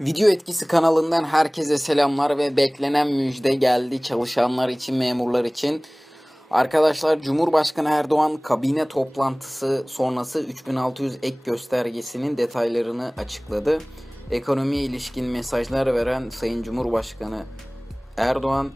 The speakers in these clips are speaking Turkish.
Video Etkisi kanalından herkese selamlar ve beklenen müjde geldi çalışanlar için, memurlar için. Arkadaşlar Cumhurbaşkanı Erdoğan kabine toplantısı sonrası 3600 ek göstergesinin detaylarını açıkladı. Ekonomiye ilişkin mesajlar veren Sayın Cumhurbaşkanı Erdoğan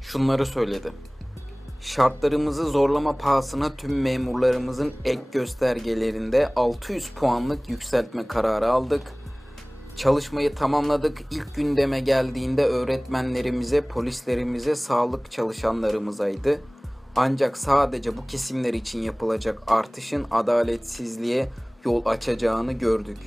şunları söyledi. Şartlarımızı zorlama pahasına tüm memurlarımızın ek göstergelerinde 600 puanlık yükseltme kararı aldık. Çalışmayı tamamladık. İlk gündeme geldiğinde öğretmenlerimize, polislerimize, sağlık çalışanlarımızaydı. Ancak sadece bu kesimler için yapılacak artışın adaletsizliğe yol açacağını gördük.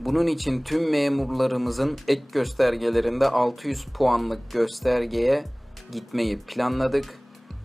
Bunun için tüm memurlarımızın ek göstergelerinde 600 puanlık göstergeye gitmeyi planladık.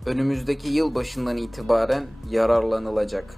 Önümüzdeki yıl başından itibaren yararlanılacak.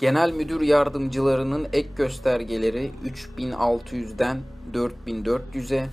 Genel müdür yardımcılarının ek göstergeleri 3600'den 4400'e,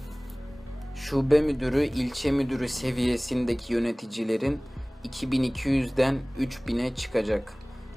şube müdürü, ilçe müdürü seviyesindeki yöneticilerin 2200'den 3000'e çıkacak.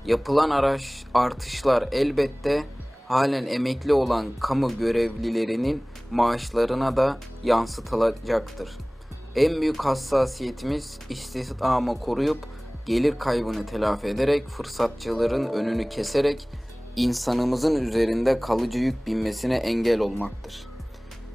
Yapılan araç artışlar elbette halen emekli olan kamu görevlilerinin maaşlarına da yansıtılacaktır. En büyük hassasiyetimiz istihdamı koruyup gelir kaybını telafi ederek fırsatçıların önünü keserek insanımızın üzerinde kalıcı yük binmesine engel olmaktır.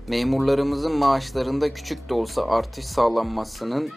Memurlarımızın maaşlarında küçük de olsa artış sağlanmasının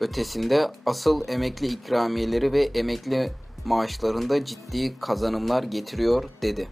ötesinde asıl emekli ikramiyeleri ve emekli maaşlarında ciddi kazanımlar getiriyor dedi.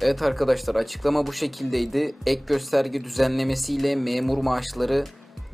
Evet arkadaşlar açıklama bu şekildeydi. Ek gösterge düzenlemesiyle memur maaşları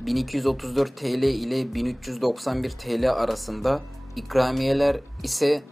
1234 TL ile 1391 TL arasında, ikramiyeler ise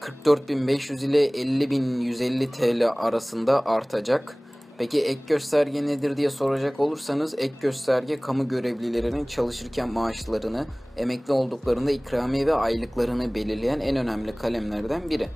44.500 ile 50.150 TL arasında artacak. Peki ek gösterge nedir diye soracak olursanız ek gösterge kamu görevlilerinin çalışırken maaşlarını, emekli olduklarında ikramiye ve aylıklarını belirleyen en önemli kalemlerden biri.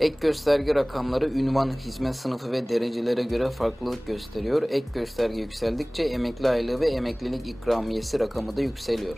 Ek gösterge rakamları ünvan, hizmet sınıfı ve derecelere göre farklılık gösteriyor. Ek gösterge yükseldikçe emekli aylığı ve emeklilik ikramiyesi rakamı da yükseliyor.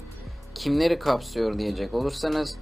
Kimleri kapsıyor diyecek olursanız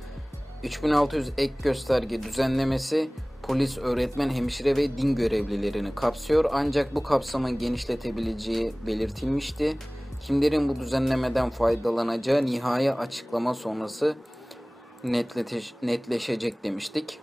3600 ek gösterge düzenlemesi polis, öğretmen, hemşire ve din görevlilerini kapsıyor. Ancak bu kapsamı genişletebileceği belirtilmişti. Kimlerin bu düzenlemeden faydalanacağı nihai açıklama sonrası netleşecek demiştik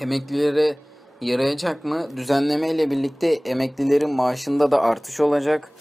emeklilere yarayacak mı? Düzenleme ile birlikte emeklilerin maaşında da artış olacak.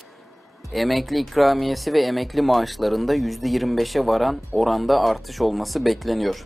Emekli ikramiyesi ve emekli maaşlarında %25'e varan oranda artış olması bekleniyor.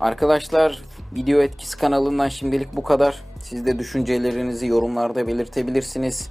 Arkadaşlar video etkisi kanalından şimdilik bu kadar. Siz de düşüncelerinizi yorumlarda belirtebilirsiniz.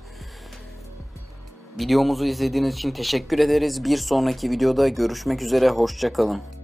Videomuzu izlediğiniz için teşekkür ederiz. Bir sonraki videoda görüşmek üzere. Hoşçakalın.